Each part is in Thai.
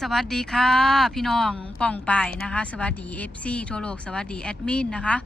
สวัสดีค่ะ พี่น้องป่องไปนะคะ สวัสดี FC ทั่วโลกสวัสดีแอดมินนะคะ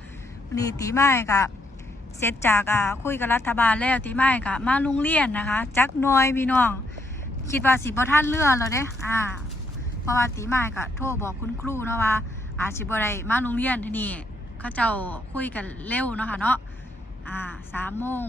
วันนี้ตีไม้กับเสร็จจากอ่าคุยกับรัฐบาลแล้วตีไม้กับมาลุงเรียนนะคะ จักหน้อยพี่น้อง คิดว่าสิบ่ท่านเรือแล้วเด้อ่า เพราะว่าตีไม้กับโทรบอกคุณครูนะว่า อาจสิบ่ได้มาโรงเรียนที่นี่เขาเจ้าคุยกันเร็วเนาะคะเนาะอ่าสามโมง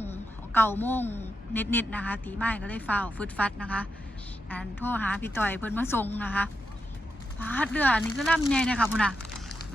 เก้าโมงนิดๆนะคะ ตีไม้ก็เลยเฝ้าฟึดฟัดนะคะ อันโทรหาพี่ต่อยเพิ่นมาส่งนะคะพาดเรืออันนี้ก็ล่ำใหญ่เลยค่ะพุ่นน่ะ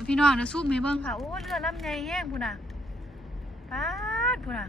พี่น้องเดี๋ยวซูมให้เบิ่งค่ะโอ้เรือล่ำใหญ่แห้งพุ่นน่ะพาดพุ่นน่ะ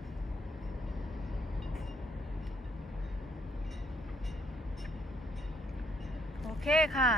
โอเคค่ะ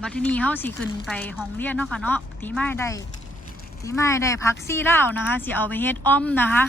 บัดทีนี้เฮาสิขึ้นไปห้องเรียนเนาะค่ะเนาะตีไม้ได้ตีไม้ได้พักซี่เล่านะคะสิเอาไปเฮ็ดอ้อมนะคะ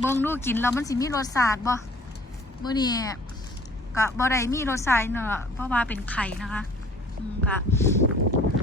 เบิ่งดูกินแล้วมันสิมีรสชาติบ่มื้อนี้กะบ่ได้มีรสชาติเนอะเพราะว่าเป็นไข่นะคะอืมกะ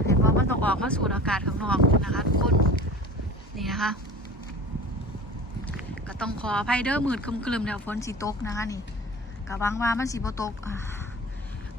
เห็นว่ามันต้องออกมาสูดอากาศข้างนอกนะคะทุกคนนี่นะคะ ก็ต้องขออภัยเด้อมืดครึมๆเดี๋ยวฝนสิตกนะคะนี่กะหวังว่ามันสิบ่ตก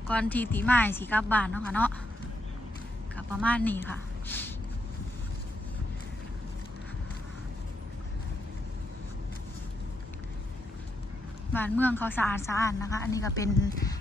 ก่อนที่ตีไม้สิกลับบ้านเนาะค่ะเนาะกะประมาณนี้ค่ะ บ้านเมืองเขาสะอาดสะอาดนะคะ อันนี้ก็เป็น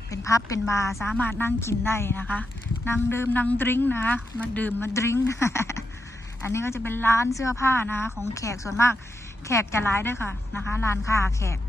เป็นพับเป็นบาร์สามารถนั่งกินได้นะคะ นั่งดื่มนั่งดริ้งนะคะมาดื่มมาดริ้งอันนี้ก็จะเป็นร้านเสื้อผ้านะคะของแขกส่วนมาก แขกจะร้ายด้วยค่ะนะคะร้านค้าแขก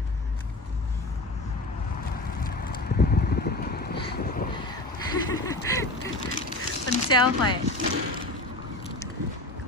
เป็นเซลข่อย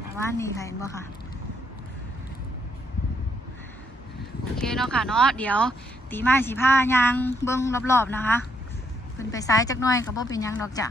ประมานี้ค่ะเห็นบ่ค่ะ โอเคเนาะค่ะเนาะเดี๋ยวตีไม้สีผ้ายางเบิ้องรอบๆนะคะเพิ่นไปซ้ายจักหน่อยก็บ่เป็นยังดอกจ้ะ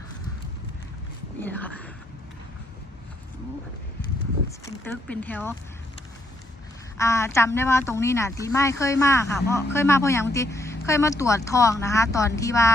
นี่แหละค่ะเป็นตึกเป็นแถวอ่าจำได้ว่าตรงนี้น่ะตีไม้เคยมาค่ะเพราะเคยมาเพราะอย่างบางทีเคยมาตรวจทองนะคะ ตอนที่ว่า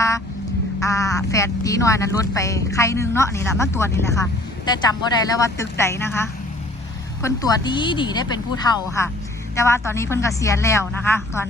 อ่าแฟนตีน้อยนั้นลดไปใครนึงเนาะนี่แหละมาตรวจนี่แหละค่ะแต่จำบ่ได้แล้วว่าตึกใดนะคะเพิ่นตรวจดีดีได้เป็นผู้เฒ่าค่ะ แต่ว่าตอนนี้เพิ่นเกษียณแล้วนะคะ ตอน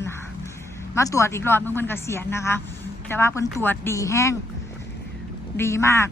มาตรวจอีกรอบเพิ่นเพิ่นเกษียณนะคะ แต่ว่าเพิ่นตรวจดีแห้งดีมาก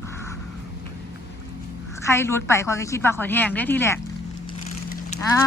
ใครรุดไปคอยก็คิดว่าขอยแห้งได้ที่แรกอ่า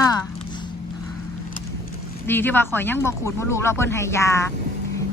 ดีที่ว่าข่อยยังบ่ขูดมดลูกเราเพิ่นให้ยา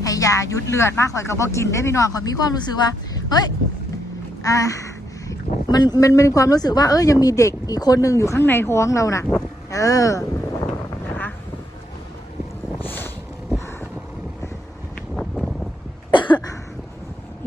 ให้ยาหยุดเลือดมากข่อยก็บ่กินได้พี่น้องข่อยมีความรู้สึกว่า เฮ้ยอ่ามันมันเป็นความรู้สึกว่าเอ้ยยังมีเด็กอีกคนนึงอยู่ข้างในท้องเราน่ะ เออ นะคะ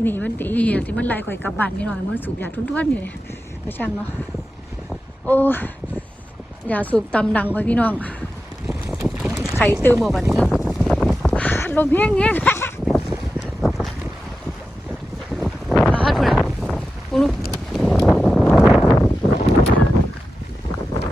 อีนี่มันตีที่มันไล่ข่อยกลับบ้านนิดหน่อยมันสูบยาทุ่นๆอยู่เนี่ยกระช่างเนาะโอ้ยาสูบตำดังข่อยพี่น้องไข่ตื้มหมดบัดนี้เนาะลมแห้งเงี้ยอาดูนะโอ้ลูก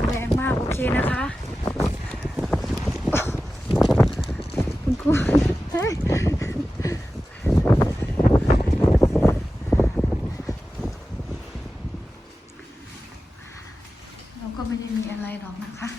แรงมาก โอเคนะคะ คุณครูเฮ้ย เราก็ไม่ได้มีอะไรหรอกนะคะ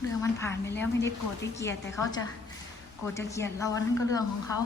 เรื่องมันผ่านไปแล้วไม่ได้โกรธไม่เกลียดแต่เขาจะโกรธจะเกลียดเราอันนั้นก็เรื่องของเขา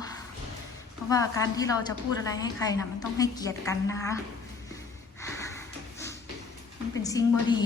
เพราะว่าการที่เราจะพูดอะไรให้ใครนะมันต้องให้เกียรติกันนะคะ มันเป็นสิ่งบดี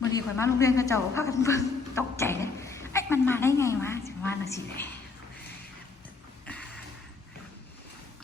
บดีข่อยมาโรงเรียนกระเจ้าพากันเบิ่งตกใจเลยไอ้มันมาได้ไงวะจังว่าน่ะสิเลย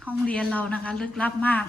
ห้องเรียนเรานะคะ ลึกลับมาก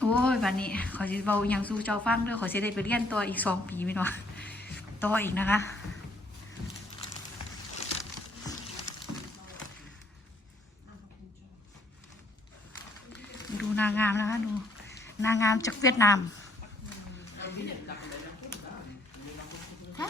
โอ้ยวันนี้ขอจะเบาอยังสู้เจ้าฟังด้วยขอจะได้ไปเรียนตัวอีกสองปีไม่น้อยต่ออีกนะคะดูนางงามนะคะดูนางงามจากเวียดนามฮะ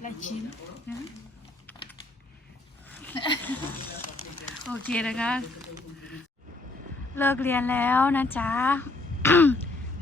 และชิ้นนะ โอเคนะคะ เลิกเรียนแล้วนะจ๊ะ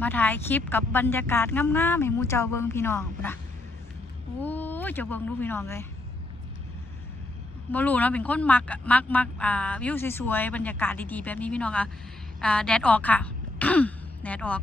มาถ่ายคลิปกับบรรยากาศงามๆให้มูเจ้าเบิงพี่น้องนะโอ้ยเจ้าเบิงดูพี่น้องเลยบรูเนาะเป็นคนมักมักมักอ่าวิวสวยๆบรรยากาศดีๆแบบนี้พี่น้องอะแดดออกค่ะ แดดออก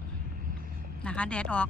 นะคะ แดดออก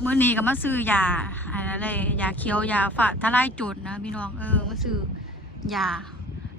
เมื่อนี้ก็มาซื้อยาอะไรยาเขียวยาฝาทลายจุดนะพี่น้องเออมาซื้อยา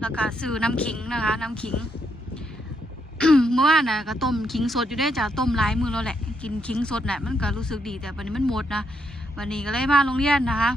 แล้วก็ซื้อน้ำขิงนะคะ น้ำขิงเมื่อวานน่ะก็ต้มขิงสดอยู่ได้จ้ะต้มหลายมือแล้วแหละ กินขิงสดน่ะมันก็รู้สึกดีแต่วันนี้มันหมดนะวันนี้ก็เลยมาโรงเรียนนะคะ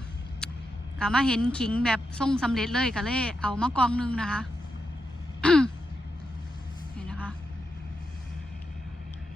ก็มาเห็นขิงแบบส่งสำเร็จเลยก็เลยเอามากองหนึงนะคะนี่นะคะ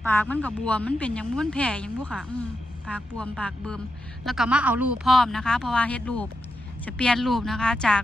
ปากมันก็บบวมมันเป็นอย่างมันแผลอย่างบุค่ะ อืม ปากบวมปากเบิ่มแล้วก็มาเอารูปพร้อมนะคะ เพราะว่าเฮ็ดรูปจะเปลี่ยนรูปนะคะ จาก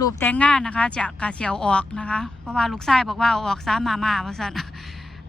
รูปแต่งงานนะคะจากกาเสียวออกนะคะ เพราะว่าลูกชายบอกว่าเอาออกซะมามาว่าซั่น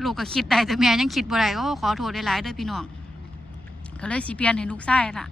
ลูกก็คิดได้แต่แม่ยังคิดบ่ได้ก็ขอโทษได้หลายๆด้อพี่น้องก็เลยสิเปลี่ยนให้ลูกชายน่ะ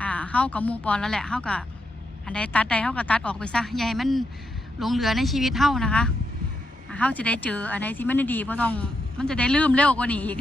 อ่าเฮากับมูปอนแล้วแหละเฮากับอันใดตัดใดเฮาก็ตัดออกไปซะอย่าให้มันหลงเหลือในชีวิตเฮานะคะเฮาจะได้เจออันใดที่มันดีเพราะต้องมันจะได้ลืมเร็วกว่านี้อีก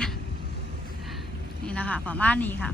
นี่นะคะ ประมาณนี้ค่ะ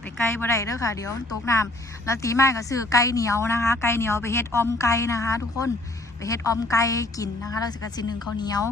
ไปไกลบ่ได้เด้อค่ะ เดี๋ยวมันตกน้ำแล้วตีไม้ก็ซื้อไก่เหนียวนะคะ ไก่เหนียวไปเฮ็ดออมไก่นะคะ ทุกคนไปเฮ็ดออมไก่กินนะคะ แล้วสิกสิหนึ่งข้าวเหนียว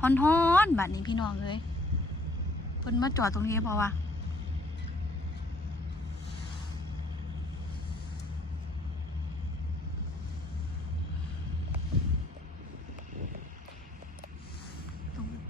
ฮ้อนๆแบบนี้พี่น้องเลยเพิ่นมาจอดตรงนี้เพราะว่า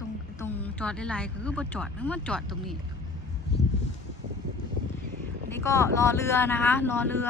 ตรง ตรงจอดหลายๆคือบ่จอดมันจอดตรงนี้ อันนี้ก็รอเรือนะคะรอเรือ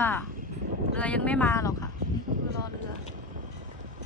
เรือยังไม่มาหรอกค่ะนี่คือรอเรือ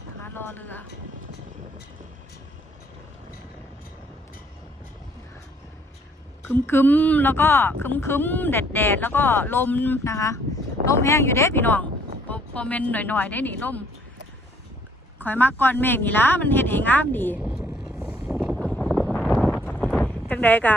นะคะรอเรือคึมคึมๆแล้วก็คึมคึมๆแดดแดดๆแล้วก็ลมนะคะลมแห้งอยู่เด้พี่น้องโปโปเมนหน่อยๆได้หนีลมคอยมากก่อนเมฆนี่ละมันเห็ดให้งามดี จังใดกะ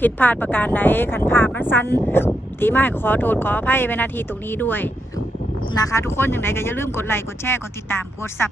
ผิดพลาดประการใดขันภาพมันสั้นตีไม้ขอโทษขออภัยไว้นาทีตรงนี้ด้วยนะคะ ทุกคนจังใดก็อย่าลืมกดไลค์กดแชร์กดติดตามกดซับ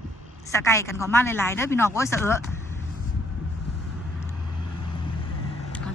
สไกกันของมาหลายๆเด้อพี่น้องโอ้ยเสอ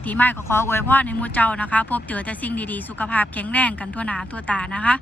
ทีไม้ก็ขออวยพรในมูเจ้านะคะ พบเจอแต่สิ่งดีๆ สุขภาพแข็งแรงกันทั่วหน้าทั่วตานะคะ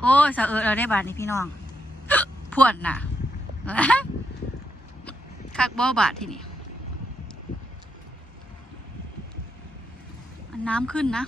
โอ้ยสะเอิดเราได้บาดนี่พี่น้องพวนน่ะคักบ่บาดที่นี่ นน้ำขึ้นนะ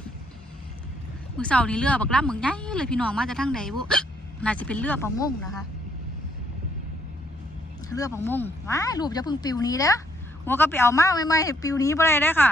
มือเสานี่เรือบักล่ำมึงใหญ่เลยพี่น้องมาจะทั้งใดบุน่าจะเป็นเรือประมงนะคะเรือประมงว้ารูปจะเพึ่งปิวนี้เด้อหัวก็ไปเอามาไม่ไม่ปิวนี้บ่ได้ได้ค่ะ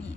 นี่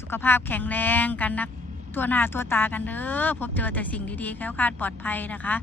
สุขภาพแข็งแรงกันนักตัวหน้าตัวตากันเด้อพบเจอแต่สิ่งดีๆแคล้วคลาดปลอดภัยนะคะ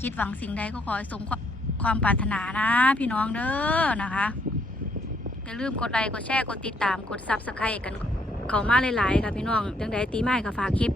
คิดหวังสิ่งใดก็ขอให้สมความ ความปรารถนานะ พี่น้องเด้อนะคะอย่าลืมกดไลค์กดแชร์กดติดตามกดซับสไครต์กันเขามาหลายๆค่ะพี่น้องจังใดตีไม้กับฝากคลิป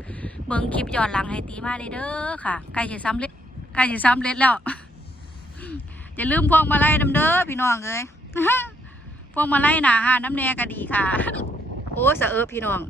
เบิ่งคลิปย้อนหลังให้ตีมาเลยเด้อค่ะใกล้จะซ้ำเร็จใกล้จะซ้ำเร็จแล้วอย่าลืมพวงมาลัยน้ำเด้อพี่น้องเอ้ยพวงมาลัยหนาหาน้ำแน่ก็ดีค่ะ โอ้สะเออพี่น้อง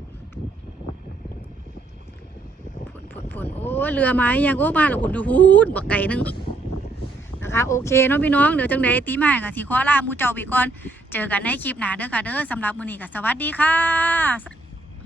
ผุนผุนผุนโอ้เรือไม้ยังโอ้มาแล้วผุนดูพูนบักไก่นึง นะคะ โอเคเนาะพี่น้อง เดี๋ยวจังใดตีใหม่กับทีขอลามูเจ้าบีก่อน เจอกันในคลิปหน้าเด้อค่ะเด้อสำหรับมือนี้ก็สวัสดีค่ะส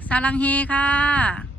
สลังเฮค่ะ